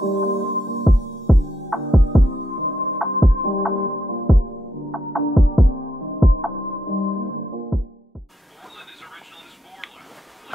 Look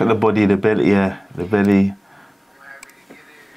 at the body, the belly, yeah, the belly.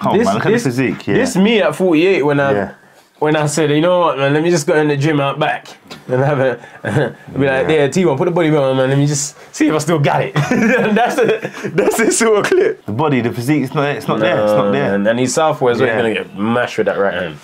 Oh, Come on, man, look at the physique, yeah. This me at 48 when I Yeah. when I said, you know what, man, let me just go in the gym out back and have a be like, Yeah. yeah, T1, put the body on, man. Let me just see if I still got it. that's the that's the sort of clip. the body, the physique, it's not, it's not there, it's not there. And, and he's southwest, so he's gonna get mashed with that right hand.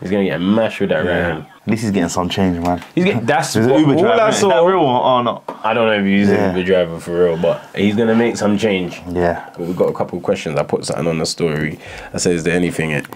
He's gonna get mashed with that right hand. At least he's getting some change, man. He's getting that's what, Uber all driver. I that real or not? I don't know if he's Yeah. an Uber driver for real, but he's gonna make some change. Yeah. We've got a couple of questions. I put something on the story. I said, is there anything it,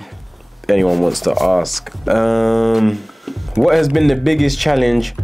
anyone wants to ask? Um, what has been the biggest challenge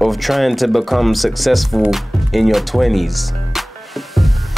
of trying to become successful in your 20s?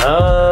Um,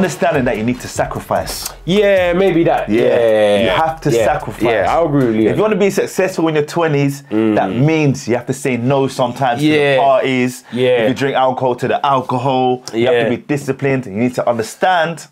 Understanding that you need to sacrifice. yeah, maybe that. Yeah. Yeah, You have to yeah. sacrifice. Yeah, I agree with you. If you want to be successful in your 20s, that means you have to say no sometimes to Mm. Yeah. the parties. Yeah. If you drink alcohol, to the alcohol. You have. Mm. to be disciplined. You need to understand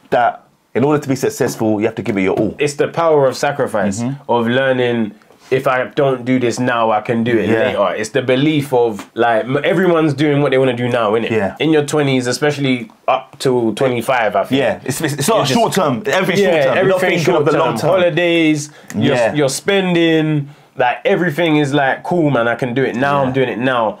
that in order to be successful, you have to give it your all. it's the power of sacrifice Mm-hmm. of learning if I don't do this now, I can do it Yeah. later. It's the belief of like everyone's doing what they want to do now, innit? Yeah. In your twenties, especially up to twenty five, I think. Yeah, it's, it's, not short term. Everything's Yeah, short term. You're everything short of the long term. Holidays, you're, Yeah. you're spending, like everything is like cool, man. I can do it now. I'm doing it now.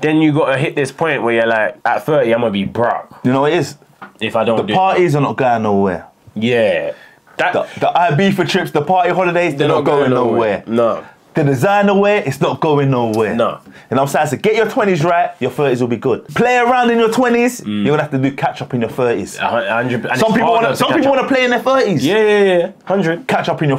Then you gotta hit this point where you're like, at thirty, I'm gonna be broke You know what it is? if I don't The do it. parties are not going nowhere. Yeah, that The, the Ibiza trips, the party holidays, they're, not, going, nowhere. No. The designer wear, it's not going nowhere. No. And I'm saying? So get your 20s right, your 30s will be good. Play around in your 20s, mm. you're gonna have to do catch up in your 30s. A hun- a hundred. Some people want to some people up. to play in their 30s. Yeah, yeah, yeah. Hundred. Catch up in your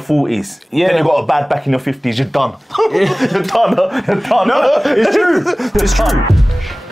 40s. Yeah. Then you got a bad back in your 50s, you're done. you're done. You're done. No, it's true. It's true.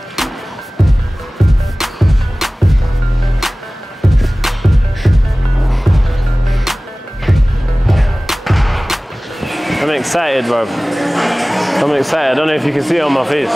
I'm excited, bro. I'm excited. I don't know if you can see it on my face.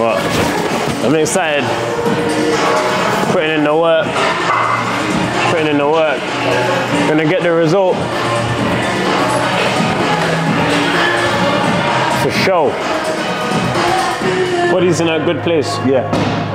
what? I'm excited. Putting in the work. Putting in the work. Gonna get the result. For sure. Body's in a good place. Yeah.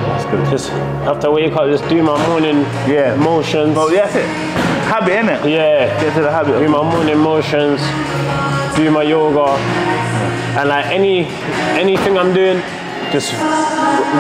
That's good. Just after wake up, just do my morning Yeah. motions. Oh, yeah, that's it. Habit, innit? Yeah. Get to the habit. Do my morning motions, do my yoga, and like any anything I'm doing, just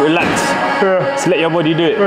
relax. Just let your body do it.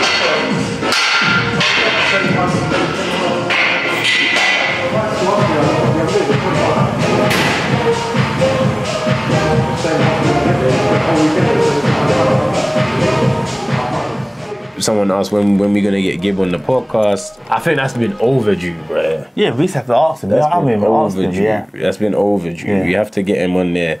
Someone asked when when we gonna get Gib on the podcast. I think that's been overdue, bro. Yeah, we just have to ask him. That's I haven't been even asked him. overdue. Yeah. That's been overdue. Yeah. We have to get him on there.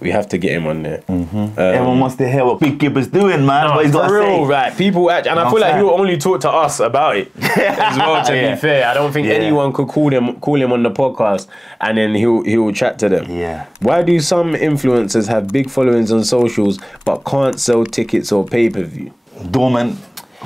We have to get him on there. Mm-hmm. Um, Everyone wants to hear what Big Gib is doing, man. No, what he's got real, say. right? People actually, and I feel like I'm he'll only talk to us about it as well. To Yeah. be fair, I don't think Yeah. anyone could call him call him on the podcast and then he'll he'll chat to them. Yeah. Why do some influencers have big followings on socials but can't sell tickets or pay per view? Dormant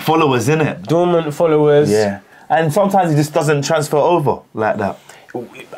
followers, in it. Dormant followers. Yeah. And sometimes it just doesn't transfer over like that.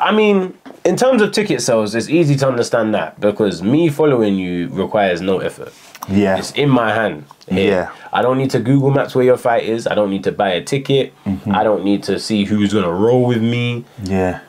I mean, in terms of ticket sales, it's easy to understand that because me following you requires no effort. Yeah. It's in my hand. here. Yeah. I don't need to Google Maps where your fight is. I don't need to buy a ticket. Mm-hmm. I don't need to see who's gonna roll with me. Yeah.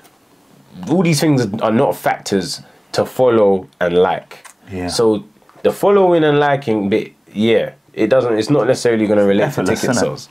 All these things are not factors to follow and like. Yeah. So the following and liking bit, yeah, it doesn't. It's not necessarily gonna relate to ticket sales.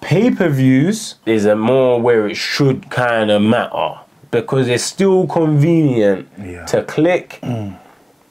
Pay per views is a more where it should kind of matter because it's still convenient Yeah. Mm. to click.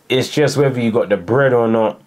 It's just whether you got the bread or not.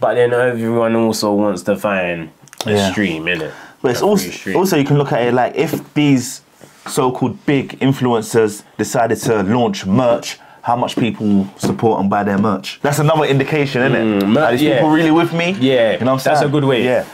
But then everyone also wants to find a Yeah. stream in it. But it's also also you can look at it like if these so-called big influencers decided to launch merch, how much people support and buy their merch. That's another indication, isn't it? Mm, mer- Are these yeah. people really with me? Yeah, you know what I'm saying? that's a good way. Yeah.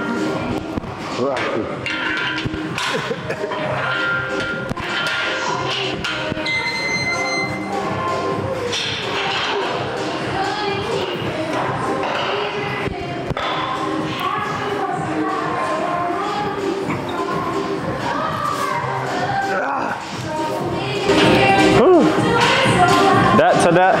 That.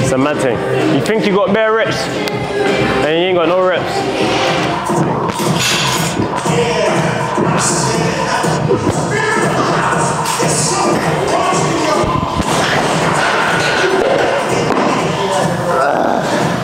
It's a mad thing. You think you got bare reps, and you ain't got no reps.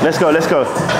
Let's go, let's go.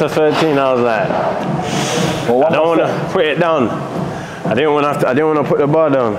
To 13, I was like, Well, I don't want to put it down. I didn't want to. I didn't want to put the bar down.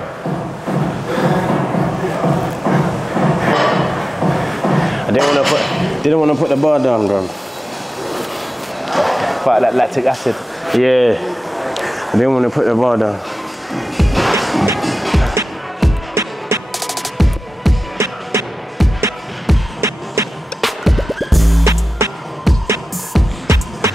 I didn't want to put. Didn't want to put the bar down, bro. Fight that lactic acid. Yeah. I didn't want to put the bar down.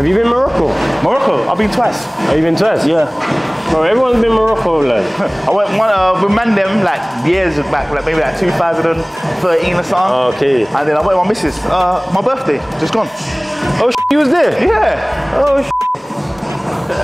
Have you been Morocco? Morocco, I've been twice. Have you been twice? Yeah. Bro, everyone's been Morocco, like. I went one uh, with Mandem like years back, like maybe like 2013 or something. Okay. And then I went with my missus. Uh, my birthday, just gone. Oh, you was there? Yeah. Oh,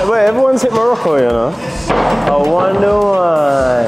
Wait, everyone's hit Morocco, you know? I wonder why.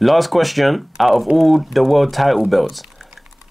Last question. Out of all the world title belts,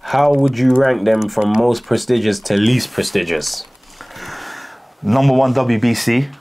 how would you rank them from most prestigious to least prestigious? Number one WBC,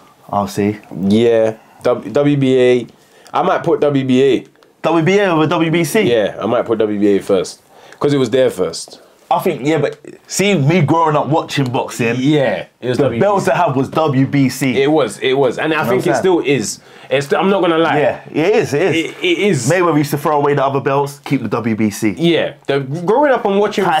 I'll say. Yeah, w- WBA. I might put WBA. WBA over WBC. Yeah, I might put WBA first. Because it was there first. I think yeah, but see me growing up watching boxing. Yeah, it was The WBC. belts I had was WBC. It was, it was. And I know think it still is. It's, I'm not going to lie. yeah, it is. It is. It, it is. Mayweather used to throw away the other belts, keep the WBC. Yeah, the, growing up and watching Tyson,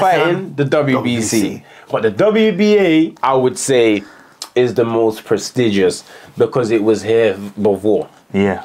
fighting, the WBC. WBC. But the WBA, I would say, is the most prestigious because it was here before. Yeah.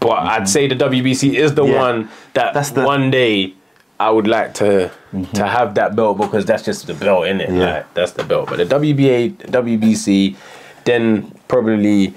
But I'd say the WBC is the Yeah. one that That's the- one day I would like to to have that belt because that's just the belt, in it. Yeah. Like, that's the belt. But the WBA, WBC, then probably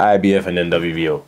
IBF and then WBO.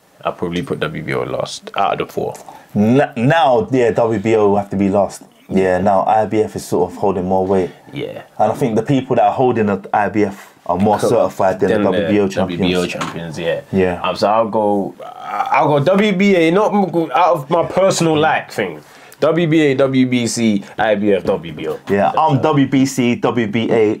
I'll probably put WBO last out of the four. N- now, yeah, WBO will have to be last. Yeah, now IBF is sort of holding more weight. Yeah. And I think the people that are holding the IBF are more certified than Then the WBO champions. WBO champions, yeah. Yeah. Um, so I'll go. I'll go WBA, not out of my personal like thing. WBA, WBC, IBF, WBO. Yeah, I'm WBC, WBA,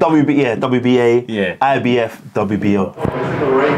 WB, yeah, WBA, Yeah. IBF, WBO.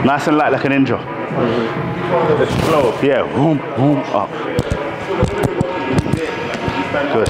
Nice and light like a ninja. Flow. Yeah, boom, boom, up. Good.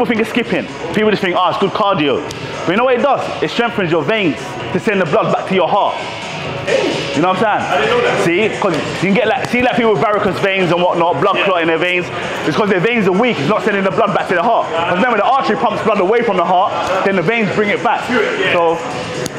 People think it's skipping, people just think, oh, it's good cardio. But you know what it does? It strengthens your veins to send the blood back to your heart. You know what I'm saying? I didn't know that. See, because you can get like, see like people with varicose veins and whatnot, blood clot in their veins. It's because their veins are weak. It's not sending the blood back to the heart. Because remember, the artery pumps blood away from the heart, then the veins bring it back. So,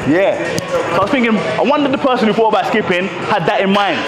yeah. So I was thinking, I wonder the person who thought about skipping had that in mind.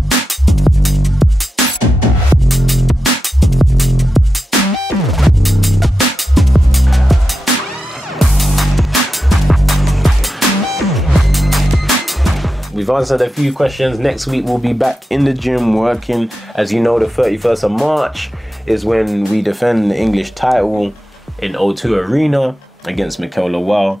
We've answered a few questions. Next week we'll be back in the gym working. As you know, the 31st of March is when we defend the English title in O2 Arena against Mikael Lawal.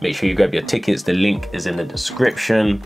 Make sure you grab your tickets. The link is in the description.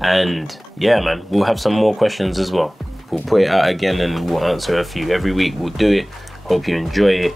And yeah, man, we'll have some more questions as well. We'll put it out again and we'll answer a few every week. We'll do it. Hope you enjoy it.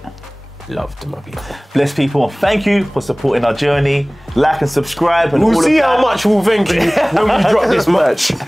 Love to my people. Bless people. Thank you for supporting our journey. Like and subscribe. And We'll see how much we'll thank you when we drop this merch. We'll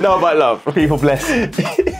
no, but love. People bless.